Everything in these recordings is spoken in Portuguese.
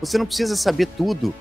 Você não precisa saber tudo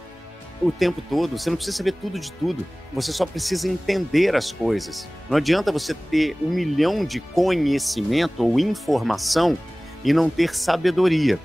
o tempo todo, você não precisa saber tudo de tudo. Você só precisa entender as coisas. Não adianta você ter um milhão de conhecimento ou informação e não ter sabedoria.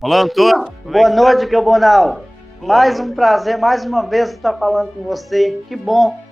Olá, Antônio. Boa noite, Gabonal. Mais um prazer, mais uma vez estar falando com você. Que bom.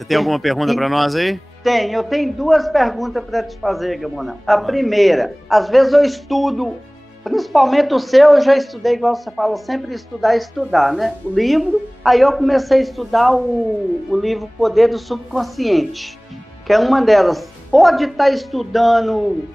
Você tem alguma pergunta para nós aí? Tem, eu tenho duas perguntas para te fazer, Gamonal. A primeira, às vezes eu estudo, principalmente o seu, eu já estudei, igual você fala, sempre estudar, estudar, né? O livro, aí eu comecei a estudar o, o livro Poder do Subconsciente, que é uma delas. Pode estar estudando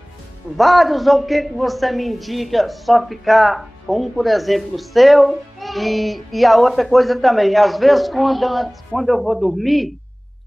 vários, ou o que, que você me indica só ficar com um, por exemplo, o seu, e, e a outra coisa também, às vezes quando, quando eu vou dormir,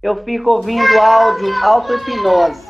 eu fico ouvindo áudio auto-hipnose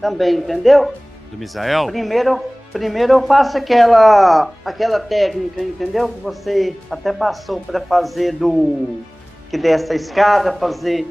também, entendeu? Do Misael? Primeiro, primeiro eu faço aquela, aquela técnica, entendeu? Que você até passou para fazer do. que dessa escada, fazer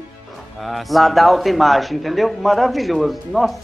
ah, lá sim. da alta imagem, entendeu? Maravilhoso. Nossa.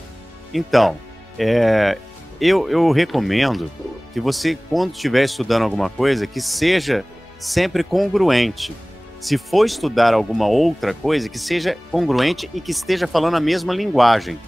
Então, é, eu, eu recomendo que você, quando estiver estudando alguma coisa, que seja sempre congruente. Se for estudar alguma outra coisa, que seja congruente e que esteja falando a mesma linguagem.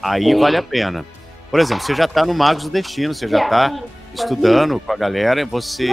Aí vale a pena. Por exemplo, você já está no Magos do Destino, você já está estudando com a galera, você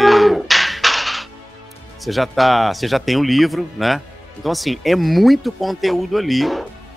você já tá, você já tem o um livro, né? Então assim, é muito conteúdo ali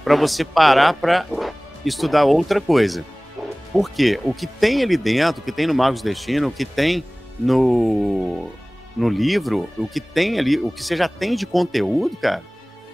para você parar para estudar outra coisa. Porque o que tem ali dentro, o que tem no Magos do Destino, o que tem no, no livro, o que tem ali, o que você já tem de conteúdo, cara,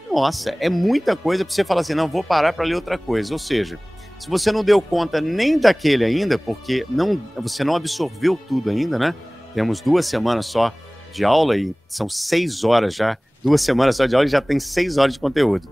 nossa, é muita coisa para você falar assim, não, vou parar para ler outra coisa. Ou seja, se você não deu conta nem daquele ainda, porque não, você não absorveu tudo ainda, né? Temos duas semanas só de aula e são seis horas já, duas semanas só de aula e já tem seis horas de conteúdo.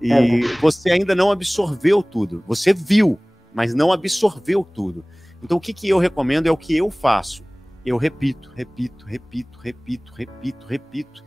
E é. você ainda não absorveu tudo. Você viu, mas não absorveu tudo. Então, o que, que eu recomendo é o que eu faço. Eu repito, repito, repito, repito, repito, repito.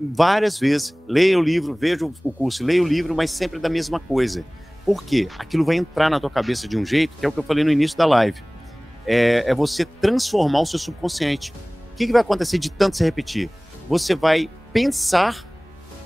Várias vezes. Leio o livro, vejo o curso, leio o livro, mas sempre da mesma coisa. Por quê? Aquilo vai entrar na tua cabeça de um jeito, que é o que eu falei no início da live. É, é você transformar o seu subconsciente. O que, que vai acontecer de tanto se repetir? Você vai pensar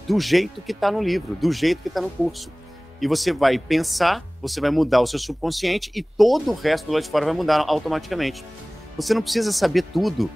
do jeito que está no livro, do jeito que está no curso e você vai pensar, você vai mudar o seu subconsciente e todo o resto do lado de fora vai mudar automaticamente. Você não precisa saber tudo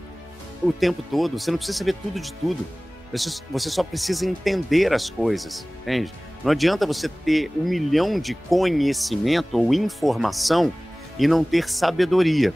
o tempo todo, você não precisa saber tudo de tudo. Você só precisa entender as coisas, entende? Não adianta você ter um milhão de conhecimento ou informação e não ter sabedoria.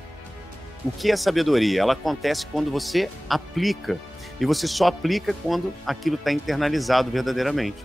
O que é sabedoria? Ela acontece quando você aplica. E você só aplica quando aquilo está internalizado verdadeiramente.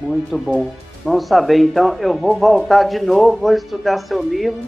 Muito bom. Vamos saber. Então, eu vou voltar de novo, vou estudar seu livro,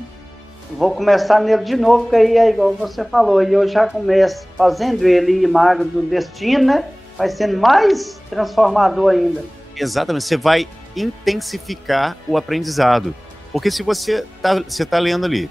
vou começar nele de novo, que aí é igual você falou, e eu já começo fazendo ele magro do destino, né? Vai sendo mais transformador ainda. Exatamente, você vai intensificar o aprendizado. Porque se você tá, você tá lendo ali,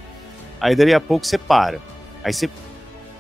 aí dali a pouco você para, aí você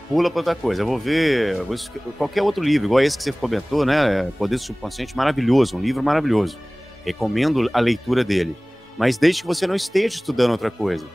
pula para outra coisa. Eu vou ver vou, qualquer outro livro, igual esse que você comentou, né? Poder Subconsciente, maravilhoso, um livro maravilhoso. Recomendo a leitura dele. Mas desde que você não esteja estudando outra coisa.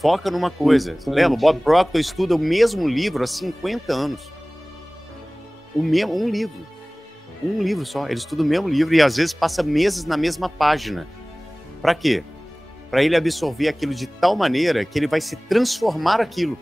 Foca numa coisa. Sim, Lembra, Bob Proctor estuda o mesmo livro há 50 anos. O mesmo, um livro. Um livro só. Ele estuda o mesmo livro e às vezes passa meses na mesma página. Para quê? Para ele absorver aquilo de tal maneira que ele vai se transformar aquilo.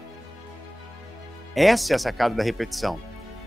Essa é a sacada da repetição.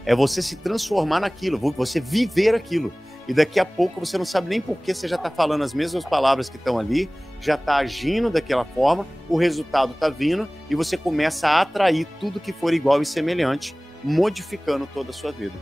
É você se transformar naquilo, você viver aquilo e daqui a pouco você não sabe nem por que você já está falando as mesmas palavras que estão ali, já está agindo daquela forma, o resultado está vindo e você começa a atrair tudo que for igual e semelhante, modificando toda a sua vida.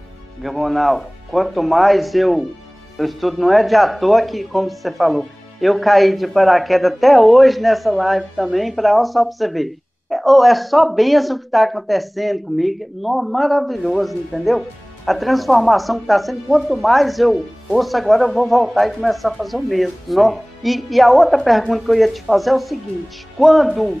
Gamonal, quanto mais eu, eu estudo, não é de à toa que, como você falou, eu caí de paraquedas até hoje nessa live também, para só para você ver. É, oh, é só benção que está acontecendo comigo, não, maravilhoso, entendeu? A transformação que está sendo, quanto mais eu ouço agora, eu vou voltar e começar a fazer o mesmo. Não? E, e, a outra pergunta que eu ia te fazer é o seguinte: quando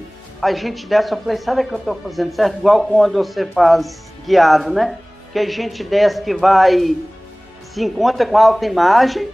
a gente desce, eu falei, sabe o que eu estou fazendo certo? Igual quando você faz guiado, né? Que a gente desce que vai, se encontra com alta imagem,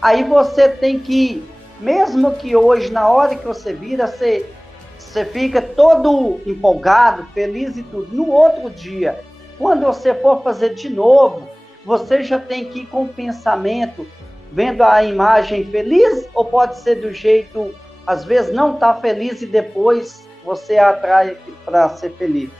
Aí você tem que, mesmo que hoje, na hora que você vira, você, você fica todo empolgado, feliz e tudo. No outro dia, quando você for fazer de novo, você já tem que ir com o pensamento, vendo a imagem feliz, ou pode ser do jeito, às vezes não tá feliz e depois você atrai para ser feliz?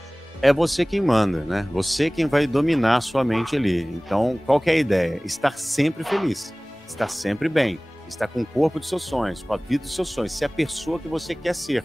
É você quem manda, né? Você quem vai dominar a sua mente ali. Então, qual que é a ideia? Estar sempre feliz, estar sempre bem, estar com o corpo dos seus sonhos, com a vida dos seus sonhos, ser a pessoa que você quer ser.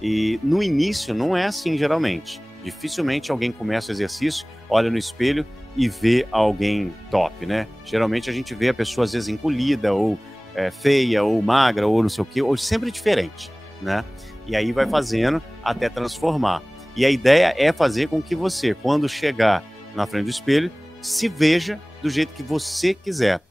E no início não é assim geralmente. Dificilmente alguém começa o exercício, olha no espelho e vê alguém top, né? Geralmente a gente vê a pessoa às vezes encolhida ou é, feia ou magra ou não sei o quê, ou sempre diferente, né? E aí vai fazendo até transformar. E a ideia é fazer com que você, quando chegar na frente do espelho, se veja do jeito que você quiser.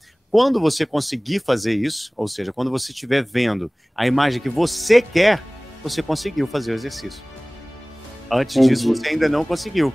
Quando você conseguir fazer isso, ou seja, quando você estiver vendo a imagem que você quer, você conseguiu fazer o exercício. Antes Entendi. disso, você ainda não conseguiu.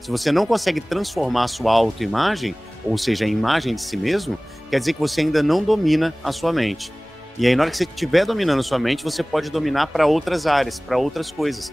Se você não consegue transformar a sua autoimagem, ou seja, a imagem de si mesmo, quer dizer que você ainda não domina a sua mente. E aí, na hora que você estiver dominando a sua mente, você pode dominar para outras áreas, para outras coisas.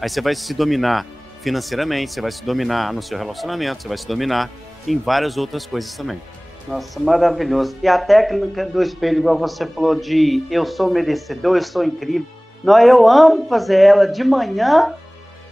Aí você vai se dominar financeiramente, você vai se dominar no seu relacionamento, você vai se dominar em várias outras coisas também. Nossa, maravilhoso. E a técnica do espelho, igual você falou, de eu sou merecedor, eu sou incrível. Não, eu amo fazer ela de manhã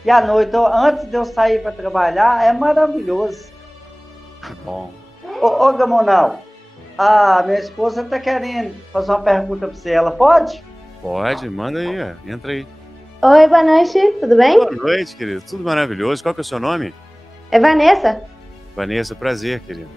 e à noite, antes de eu sair para trabalhar, é maravilhoso. Bom. Ô, ô Gamonal, a minha esposa está querendo fazer uma pergunta para você. Ela pode? Pode, manda aí, entra aí. Oi, boa noite, tudo bem? Boa noite, querido. Tudo maravilhoso. Qual que é o seu nome? É Vanessa. Vanessa, prazer, querido.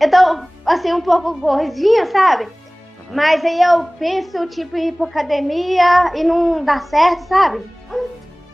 Eu tô, assim, um pouco gordinha, sabe? Uhum. Mas aí eu penso, tipo, ir pra academia e não dá certo, sabe?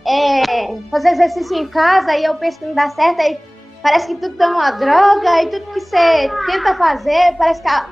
É, fazer exercício em casa, aí eu penso que não dá certo, aí parece que tudo é uma droga, e tudo que você tenta fazer, parece que a,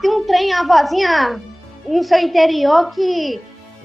tem um trem, a vozinha no seu interior que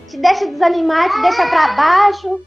te deixa desanimar, te deixa para baixo.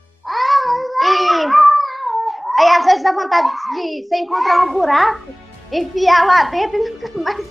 E aí às vezes dá vontade de você encontrar um buraco, enfiar lá dentro e nunca mais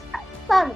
sabe?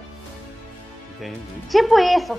Entendi. Tipo isso.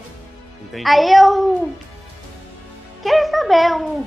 Entendi. Aí eu queria saber um,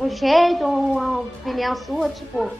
um jeito, uma opinião sua, tipo,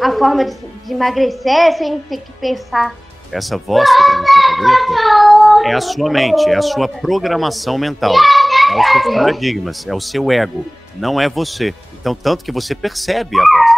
a forma de, de emagrecer sem ter que pensar. Essa voz que na sua cabeça é a sua mente, é a sua programação mental. É os seus paradigmas, é o seu ego, não é você. Então, tanto que você percebe a voz.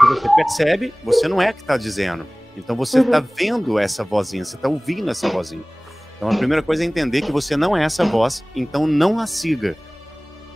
Se você percebe, você não é que está dizendo. Então, você está uhum. vendo essa vozinha, você está ouvindo essa vozinha. Então, a primeira coisa é entender que você não é essa voz, então não a siga.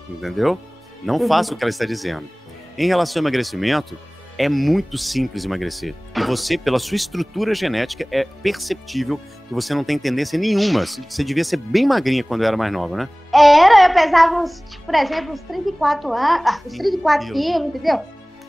Entendeu? Não uhum. faça o que ela está dizendo. Em relação ao emagrecimento, é muito simples emagrecer. E você, pela sua estrutura genética, é perceptível que você não tem tendência nenhuma. Você devia ser bem magrinha quando era mais nova, né? Era, eu pesava, uns, tipo, por exemplo, uns 34 anos, ah, uns 34 quilos, entendeu?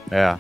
É.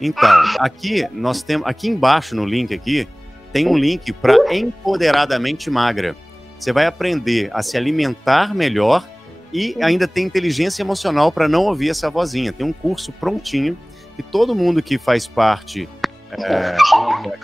Então, aqui nós temos, aqui embaixo no link aqui, tem um link para empoderadamente magra. Você vai aprender a se alimentar melhor e ainda tem inteligência emocional para não ouvir essa vozinha. Tem um curso prontinho que todo mundo que faz parte, é,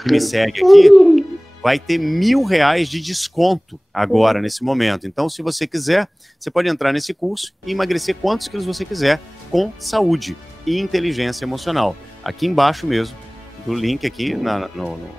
que me segue aqui, vai ter mil reais de desconto agora, nesse momento. Então, se você quiser, você pode entrar nesse curso e emagrecer quantos quilos você quiser com saúde e inteligência emocional. Aqui embaixo mesmo, do link aqui na, no, no,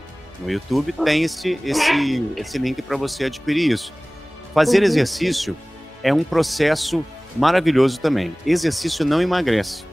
no, YouTube, tem esse, esse, esse link para você adquirir isso. Fazer uhum. exercício é um processo maravilhoso também. Exercício não emagrece.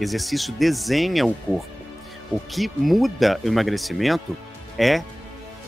Exercício desenha o corpo. O que muda o emagrecimento é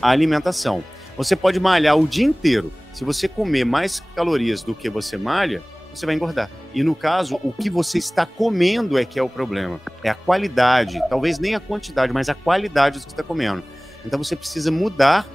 a alimentação. Você pode malhar o dia inteiro. Se você comer mais calorias do que você malha, você vai engordar. E no caso, o que você está comendo é que é o problema. É a qualidade, talvez nem a quantidade, mas a qualidade do que está comendo. Então você precisa mudar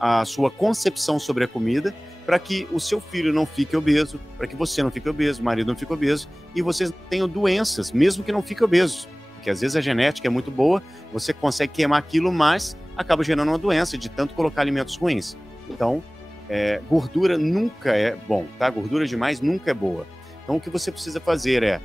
a sua concepção sobre a comida para que o seu filho não fique obeso, para que você não fique obeso, o marido não fique obeso e vocês tenham doenças, mesmo que não fique obeso. Porque às vezes a genética é muito boa, você consegue queimar aquilo, mas acaba gerando uma doença de tanto colocar alimentos ruins. Então, é, gordura nunca é bom, tá? Gordura demais nunca é boa. Então, o que você precisa fazer é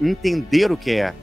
entender o que é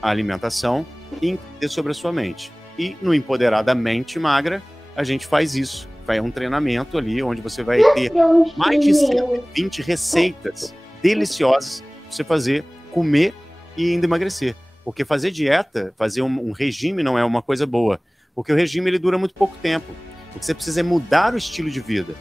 a alimentação e entender sobre a sua mente. E no Empoderadamente Magra, a gente faz isso vai um treinamento ali onde você vai ter mais de 120 receitas deliciosas para você fazer, comer e ainda emagrecer. Porque fazer dieta, fazer um, um, regime não é uma coisa boa. Porque o regime ele dura muito pouco tempo. O que você precisa é mudar o estilo de vida.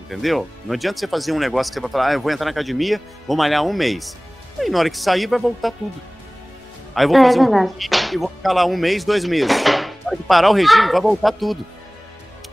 Entendeu? Não adianta você fazer um negócio que você vai falar, ah, eu vou entrar na academia, vou malhar um mês. Aí na hora que sair, vai voltar tudo. Aí eu vou é, fazer um regime e vou ficar lá um mês, dois meses. Na hora que parar o regime, vai voltar tudo.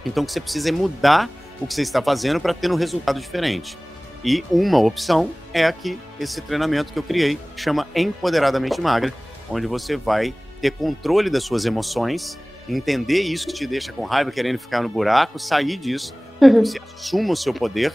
Então que você precisa é mudar o que você está fazendo para ter um resultado diferente. E uma opção é aqui esse treinamento que eu criei, que chama Empoderadamente Magra, onde você vai ter controle das suas emoções, entender isso que te deixa com raiva, querendo ficar no buraco, sair disso, uhum. você assuma o seu poder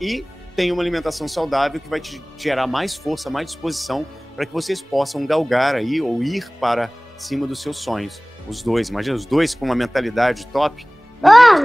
e tem uma alimentação saudável que vai te gerar mais força, mais disposição para que vocês possam galgar aí ou ir para cima dos seus sonhos. Os dois, imagina os dois com uma mentalidade top. Ah!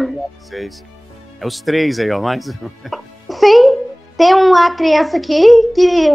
É os três aí, ó, mais. Sim, tem uma criança aqui que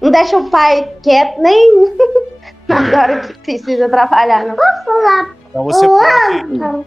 não deixa o pai quieto nem agora que precisa trabalhar, não. Posso falar? Então você pode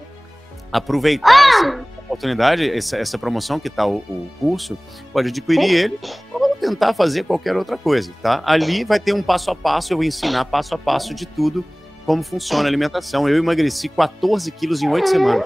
aproveitar essa oportunidade, essa, essa promoção que está o, o, curso, pode adquirir Sim. ele ou tentar fazer qualquer outra coisa, tá? Ali vai ter um passo a passo, eu vou ensinar passo a passo de tudo, como funciona a alimentação. Eu emagreci 14 quilos em oito semanas.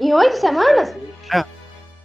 Em oito semanas? É.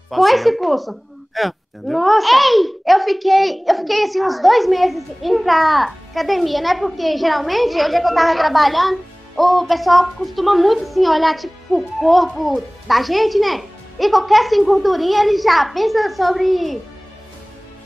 Com esse curso? É, Nossa, Ei! eu fiquei, eu fiquei assim uns dois meses indo pra academia, né? Porque geralmente, hoje é que eu tava trabalhando, o pessoal costuma muito assim olhar tipo o corpo da gente, né? E qualquer assim, gordurinha, ele já pensa sobre.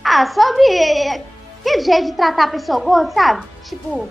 Ah, sobre aquele jeito de tratar a pessoa gorda, sabe? Tipo.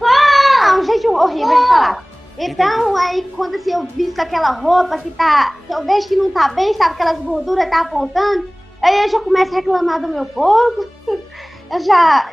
Ah, um jeito horrível de falar. Então, aí quando assim, eu visto aquela roupa que tá. Que eu vejo que não tá bem, sabe? Aquelas gorduras tá apontando. Aí eu já começo a reclamar do meu corpo. Eu já.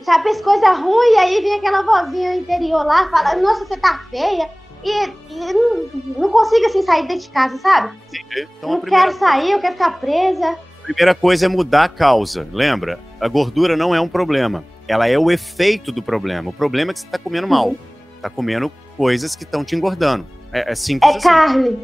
Já penso coisa ruim, e aí vem aquela vozinha interior lá, fala, nossa, você tá feia. E, e não, não, consigo assim sair dentro de casa, sabe? Então, não quero sair, eu quero ficar presa. A primeira coisa é mudar a causa. Lembra? A gordura não é um problema. Ela é o efeito do problema. O problema é que você está comendo mal. Uhum. Tá comendo coisas que estão te engordando. É, é simples É assim. carne.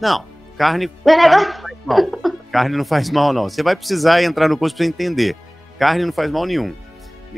Não, carne, é carne não faz mal. carne não faz mal, não. Você vai precisar entrar no curso para entender. Carne não faz mal nenhum.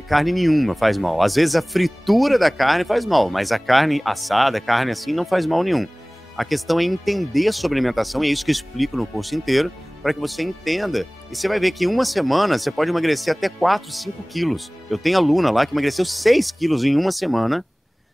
Carne nenhuma faz mal. Às vezes a fritura da carne faz mal, mas a carne assada, a carne assim, não faz mal nenhum. A questão é entender sobre alimentação, e é isso que eu explico no curso inteiro, para que você entenda. E você vai ver que em uma semana você pode emagrecer até 4, 5 quilos. Eu tenho aluna lá que emagreceu 6 quilos em uma semana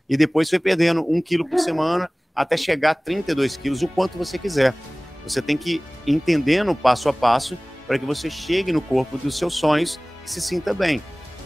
e depois foi perdendo 1 quilo por semana até chegar a 32 quilos, o quanto você quiser. Você tem que ir entendendo passo a passo para que você chegue no corpo dos seus sonhos e se sinta bem.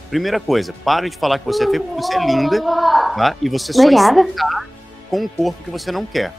Primeira coisa, pare de falar que você é feia porque você é linda, tá? E você só Obrigada. está com um corpo que você não quer.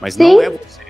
Mas Sim. não é você.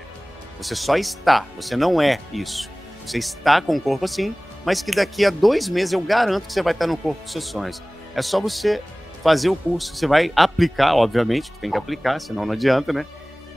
Você só está, você não é isso. Você está com um corpo assim, mas que daqui a dois meses eu garanto que você vai estar no corpo dos seus sonhos. É só você fazer o curso, você vai aplicar, obviamente, tem que aplicar, senão não adianta, né?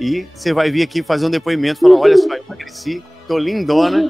E você vai vir aqui fazer um depoimento, falar, olha só, eu emagreci, tô lindona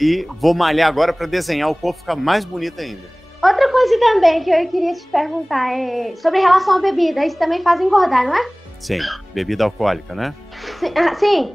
e vou malhar agora para desenhar o corpo ficar mais bonito ainda. Outra coisa também que eu queria te perguntar é sobre relação à bebida. Isso também faz engordar, não é? Sim, bebida alcoólica, né? Sim, ah, sim.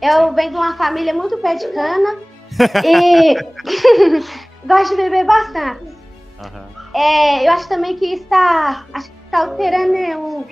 eu sim. venho de uma família muito pé de cana e gosto de beber bastante. Uhum. É, eu acho também que está, acho que está alterando né, um...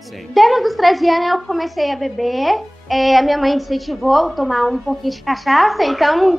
Sim. Desde os 13 anos eu comecei a beber. É, a minha mãe incentivou a tomar um pouquinho de cachaça, então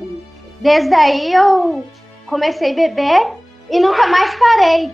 desde aí eu comecei a beber e nunca mais parei.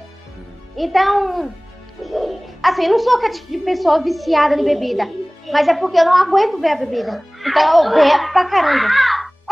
Então, assim, eu não sou aquele tipo de pessoa viciada em bebida, mas é porque eu não aguento ver a bebida. Então eu bebo pra caramba.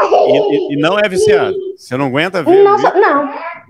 E, e, não é viciado. Você não aguenta ver? Não, não.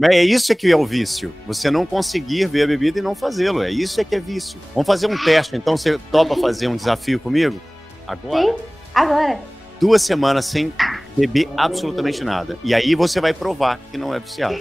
É isso que é o vício. Você não conseguir ver a bebida e não fazê-lo. É isso é que é vício. Vamos fazer um teste. Então você topa fazer um desafio comigo? Agora? Sim, agora. Duas semanas sem beber absolutamente nada. E aí você vai provar que não é viciado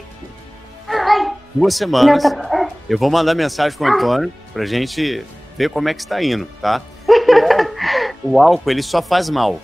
duas semanas. Não, tá... Eu vou mandar mensagem pro Antônio pra gente ver como é que está indo, tá? O álcool, ele só faz mal.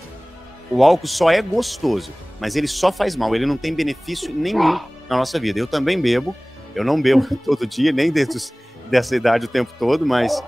O álcool só é gostoso, mas ele só faz mal. Ele não tem benefício nenhum na nossa vida. Eu também bebo. Eu não bebo todo dia, nem desde os dessa idade o tempo todo, mas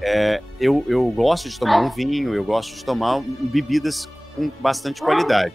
é, eu, eu gosto de tomar um vinho, eu gosto de tomar bebidas com bastante qualidade.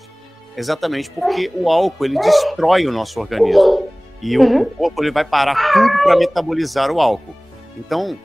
Exatamente porque o álcool ele destrói o nosso organismo e uhum. o corpo ele vai parar tudo para metabolizar o álcool. Então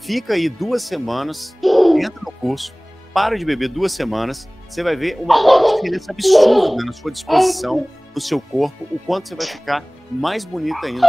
fica aí duas semanas, entra no curso, para de beber duas semanas, você vai ver uma diferença absurda na sua disposição, no seu corpo, o quanto você vai ficar mais bonita ainda.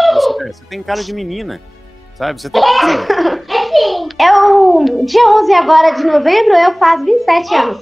Você tem cara de menina, sabe? Você tem Eu, dia 11 agora de novembro, eu faço 27 anos.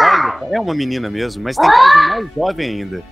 Olha, é uma menina mesmo, mas tem cara de mais jovem ainda.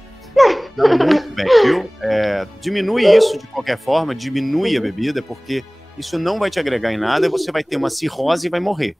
Tá muito bem, viu? É, diminui isso de qualquer forma, diminui a bebida, porque isso não vai te agregar em nada, você vai ter uma cirrose e vai morrer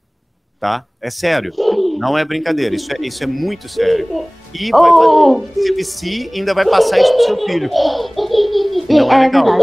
tá? É sério. Não é brincadeira. Isso é, isso é muito sério. E vai oh. fazer, vici, ainda vai passar isso pro seu filho. Não é, é legal.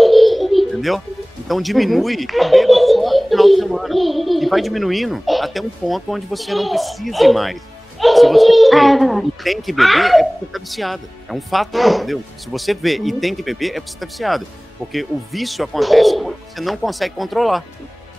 Entendeu? Então diminui uhum. e beba só no final de semana. E vai diminuindo até um ponto onde você não precise mais. Se você vê ah, é e tem que beber, é porque está viciada. É um fato, entendeu? Se você vê e uhum. tem que beber, é porque você está viciada. Porque o vício acontece quando você não consegue controlar. Se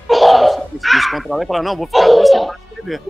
você conseguir controlar e falar, não, vou ficar duas semanas beber.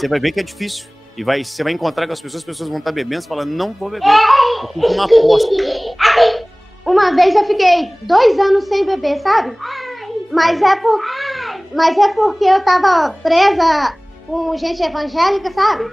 Você vai ver que é difícil. E vai, você vai encontrar com as pessoas, as pessoas vão estar bebendo, você fala, não vou beber. Eu fiz uma aposta. Uma vez eu fiquei dois anos sem beber, sabe? Mas é, por, mas é porque eu tava presa com gente evangélica, sabe?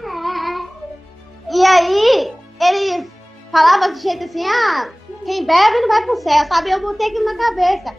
E aí eles falavam de jeito assim, ah, quem bebe não vai pro céu, sabe? Eu botei aquilo na cabeça.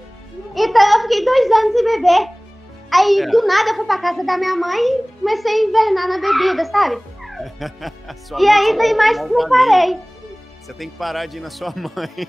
Então eu fiquei dois anos sem beber. Aí, é. do nada, eu fui pra casa da minha mãe e comecei a invernar na bebida, sabe? e aí, daí mais não parei. Você tem que parar de ir na sua mãe.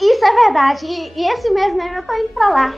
Isso é verdade. E, e, esse mês mesmo eu tô indo pra lá.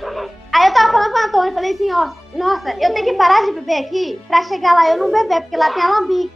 Aí eu tava falando com o Antônio, falei assim, ó, nossa, eu tenho que parar de beber aqui pra chegar lá eu não beber, porque lá tem alambique.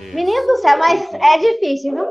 Isso. Menino do céu, mas é difícil, viu?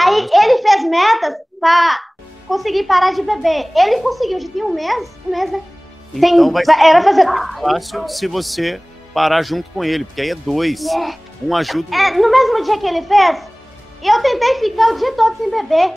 Aí ele fez metas pra conseguir parar de beber. Ele conseguiu, já tinha um mês, um mês, né? Então vai ser era fazer... fácil se você parar junto com ele, porque aí é dois. É. Um ajuda. É, no mesmo dia que ele fez, eu tentei ficar o dia todo sem beber.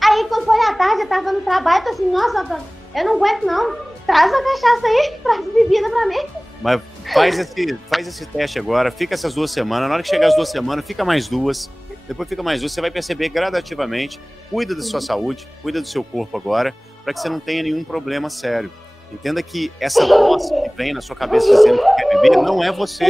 Aí quando foi à tarde, eu tava no trabalho, eu tô assim, nossa, eu não aguento não. Traz a cachaça aí, traz bebida pra mim. Mas faz esse, faz esse teste agora, fica essas duas semanas. Na hora que chegar as duas semanas, fica mais duas depois fica mais útil, você vai perceber gradativamente, cuida da sua uhum. saúde, cuida do seu corpo agora, para que você não tenha nenhum problema sério. Entenda que essa voz que vem na sua cabeça dizendo que quer beber não é você.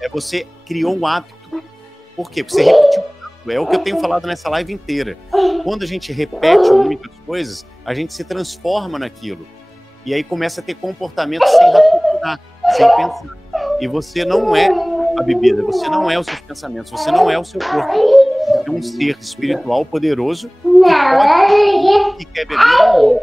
É você criou um hábito. Por quê? Porque você repetiu é o que eu tenho falado nessa live inteira. Quando a gente repete muitas coisas, a gente se transforma naquilo. E aí começa a ter comportamentos sem raciocinar, sem pensar. E você não é a bebida. Você não é os seus pensamentos, você não é o seu corpo. Você é um ser espiritual poderoso que, pode, que quer beber não.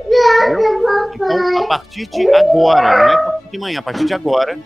Então, a partir de agora, não é a partir de manhã, a partir de agora,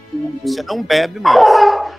você não bebe mais.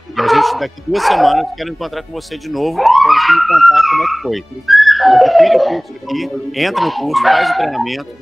E a gente, daqui duas semanas, quero encontrar com você de novo para você me contar como é que foi. Adquire o curso aqui, entra no curso, faz o treinamento,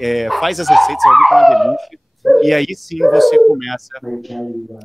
é, faz as receitas, você vai ver que é delícia e aí sim você começa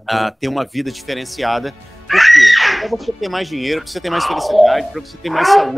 a ter uma vida diferenciada. Por quê? Para você ter mais dinheiro, para você ter mais felicidade, para você ter mais saúde.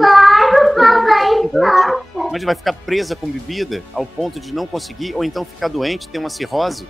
Mas vai ficar presa com bebida ao ponto de não conseguir, ou então ficar doente, ter uma cirrose,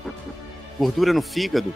gordura no fígado.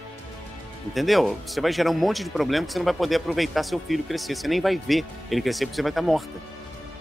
Entendeu? Você vai gerar um monte de problema que você não vai poder aproveitar seu filho crescer. Você nem vai ver ele crescer porque você vai estar morta.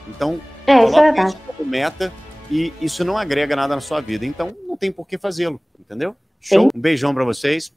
Então, é, coloque isso como meta e isso não agrega nada na sua vida. Então, não tem por que fazê-lo, entendeu? Show. Sim. Um beijão para vocês.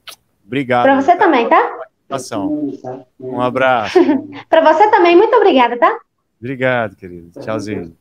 Obrigado. Para você também, tá? Um abraço. para você também, muito obrigada, tá? Obrigado, querido. Tchauzinho.